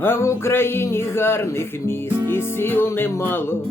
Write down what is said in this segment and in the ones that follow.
А в Україні гарних міст і сіл немало,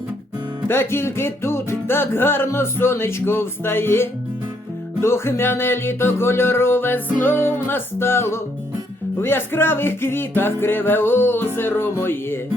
та тільки тут так гарно сонечко встає, духмяне літо кольорове знов настало, в яскравих квітах криве озеро моє.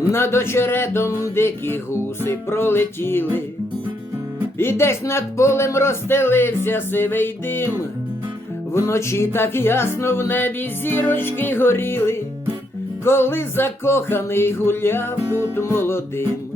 Над очеретом дикі гуси пролетіли, і десь над полем розстелився сивий дим. Вночі так ясно в небі зірочки горіли, коли закоханий гуляв тут молодим.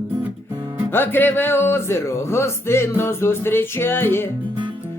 А криве озеро гостинно зустрічає,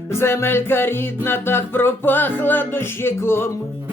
земелька рідна так пропахла дощиком.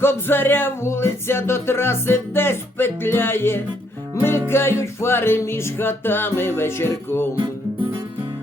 Кобзаря вулиця до траси десь петляє, мелькають фари між хатами вечірком.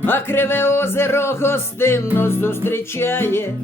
А криве озеро гостинно зустрічає,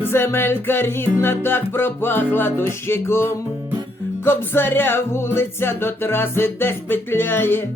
земелька рідна так пропахла дощиком. Кобзаря вулиця до траси десь петляє,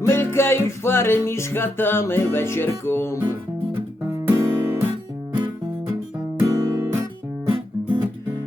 мелькають фари між хатами вечірком.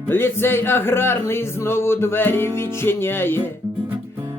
Ліцей аграрний знову двері відчиняє,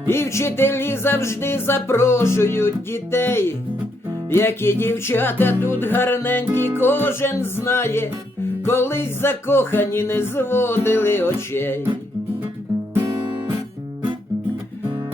і вчителі завжди запрошують дітей, які дівчата тут гарненькі, кожен знає, колись закохані не зводили очей.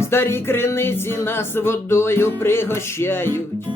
Старі криниці нас водою пригощають,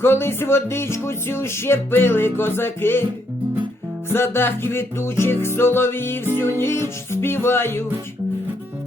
колись водичку цю ще пили козаки. В садах квітучих солов'ї всю ніч співають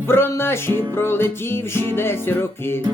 про наші пролетівші десь роки,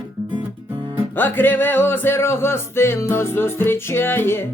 а криве озеро гостинно зустрічає,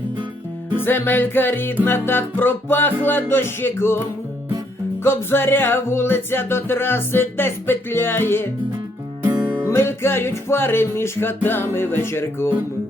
земелька рідна так пропахла дощиком, кобзаря вулиця до траси десь петляє, мелькають фари між хатами вечірком,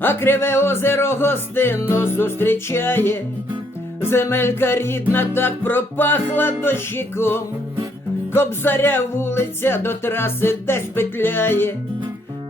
а криве озеро гостинно зустрічає. Земелька рідна так пропахла дощиком, кобзаря вулиця до траси десь петляє,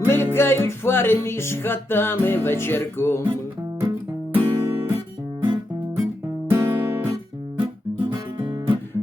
мелькають фари між хатами вечірком.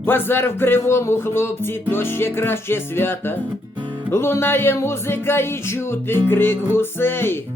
Базар в кривому хлопці, то ще краще свята. Лунає музика і чути крик гусей.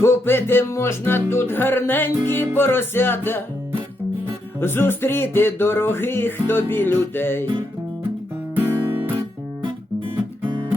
Купити можна тут гарненькі поросята зустріти дорогих тобі людей.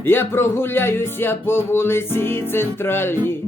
Я прогуляюся по вулиці центральній,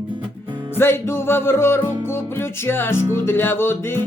зайду в Аврору, куплю чашку для води,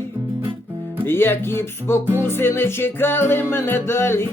які б спокуси не чекали мене далі,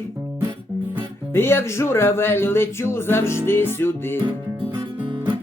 як журавель лечу завжди сюди,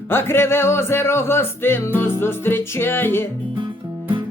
а криве озеро гостинно зустрічає.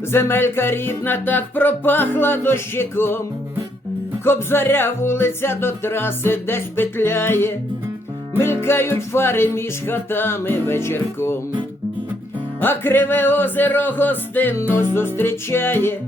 Земелька рідна так пропахла дощиком, кобзаря вулиця до траси десь петляє, мелькають фари між хатами вечірком, а криве озеро гостинно зустрічає,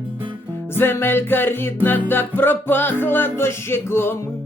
земелька рідна так пропахла дощиком,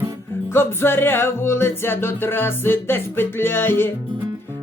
кобзаря вулиця до траси десь петляє,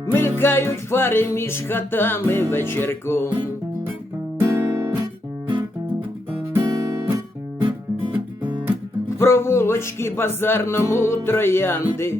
мелькають фари між хатами вечірком. провулочки базарному троянди,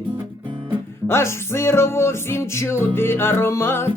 аж в сирово всім чути аромат,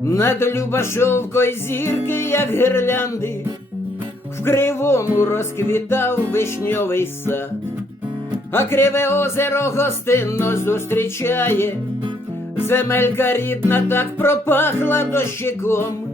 над Любашовкою зірки, як гірлянди, в кривому розквітав вишньовий сад, а криве озеро гостинно зустрічає, земелька рідна так пропахла дощиком,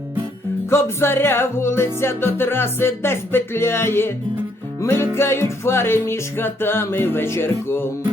кобзаря вулиця до траси десь петляє. Мелькають фари між хатами вечірком,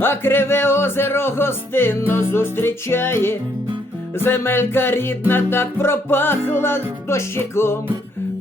а криве озеро гостинно зустрічає, земелька рідна так пропахла дощиком,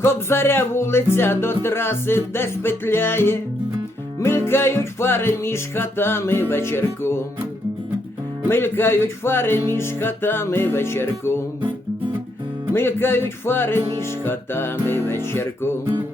кобзаря вулиця до траси десь петляє, мелькають фари між хатами вечірком, мелькають фари між хатами вечірком. Мелькають фари між хатами вечірком.